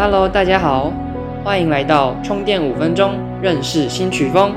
Hello，大家好，欢迎来到充电五分钟认识新曲风。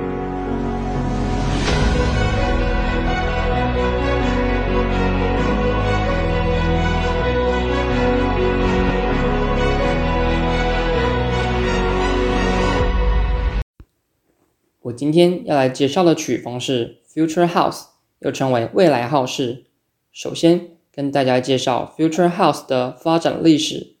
我今天要来介绍的曲风是 Future House，又称为未来号式。首先跟大家介绍 Future House 的发展历史。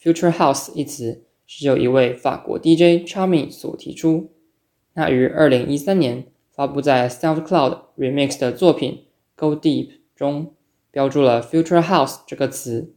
Future House 一词是由一位法国 DJ Charmy 所提出。那于二零一三年发布在 SoundCloud Remix 的作品《Go Deep》中，标注了 Future House 这个词。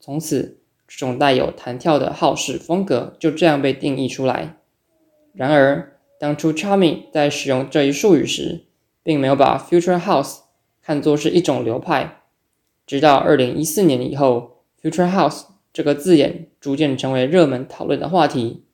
从此，这种带有弹跳的 House 风格就这样被定义出来。然而，当初 Charmy 在使用这一术语时，并没有把 Future House 看作是一种流派。直到二零一四年以后，Future House 这个字眼逐渐成为热门讨论的话题。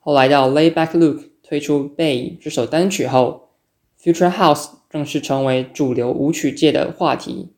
后来到 Layback Luke 推出《Bay》这首单曲后，Future House 正式成为主流舞曲界的话题。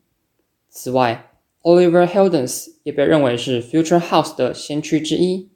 此外，Oliver Heldens 也被认为是 Future House 的先驱之一。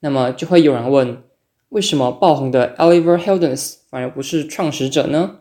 那么就会有人问。为什么爆红的 Oliver Heldens 反而不是创始者呢？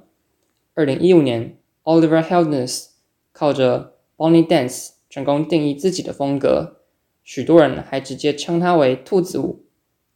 二零一五年，Oliver Heldens 靠着 Bonnie Dance 成功定义自己的风格，许多人还直接称他为“兔子舞”，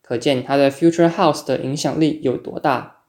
可见他在 Future House 的影响力有多大。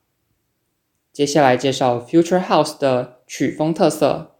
接下来介绍 Future House 的曲风特色。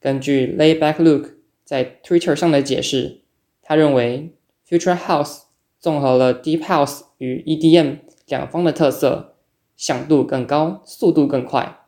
根据 Layback Luke 在 Twitter 上的解释，他认为 Future House 综合了 Deep House 与 EDM 两方的特色，响度更高，速度更快。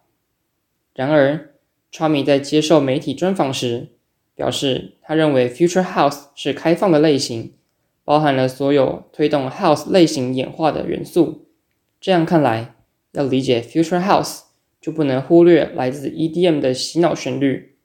然而，Charmy 在接受媒体专访时表示，他认为 Future House 是开放的类型，包含了所有推动 House 类型演化的元素。这样看来，要理解 Future House 就不能忽略来自 EDM 的洗脑旋律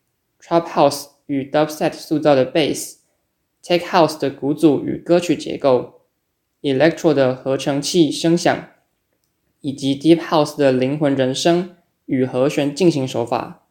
，Trap House 与 Dubstep 塑造的 Bass，Tech House 的鼓组与歌曲结构。Electro 的合成器声响，以及 Deep House 的灵魂人声与和弦进行手法。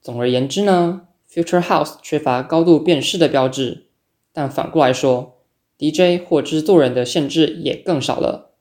总而言之呢，Future House 缺乏高度辨识的标志，但反过来说，DJ 或制作人的限制也更少了。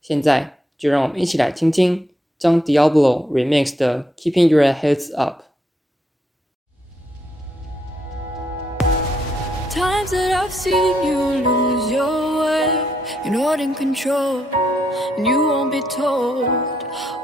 现在就让我们一起来听听张 Diablo Remix 的 Keeping Your Heads Up。Times that I've seen you lose your way, you're not in control, and you won't be told.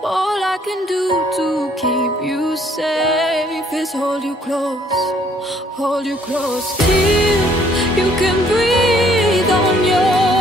All I can do to keep you safe is hold you close, hold you close till you can breathe on your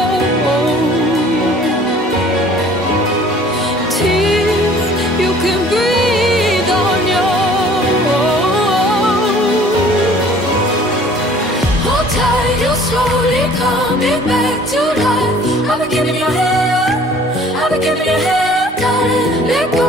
slowly coming back to life. I've been giving you hell, I've been giving you hell. Gotta let go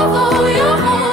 of all your haunted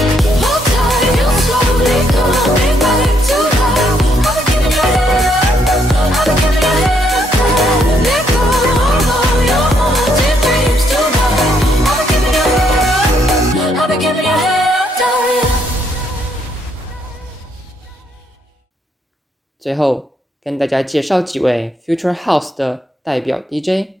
最后跟大家介绍几位 Future House 的代表 DJ，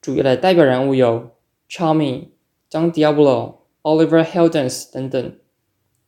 主要的代表人物有 Charmy、John Diablo、Oliver Heldens 等等。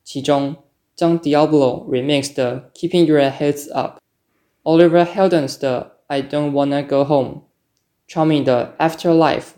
其中，John Diablo remix 的 Keeping Your Heads Up，Oliver Heldens 的 I Don't Wanna Go Home，Charmy 的 Afterlife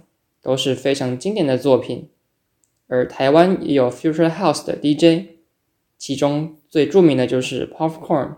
都是非常经典的作品。而台湾也有 Future House 的 DJ，其中最著名的就是 Popcorn。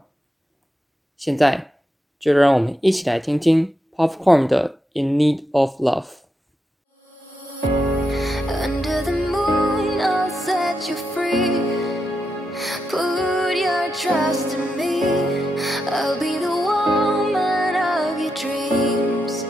现在就让我们一起来听听 Popcorn 的《In Need of Love》。 Under the moon, I'll set you free. Put your trust in me. I'll be the woman of your dreams.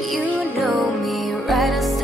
You know me, right?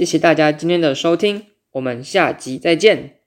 谢谢大家今天的收听，我们下集再见。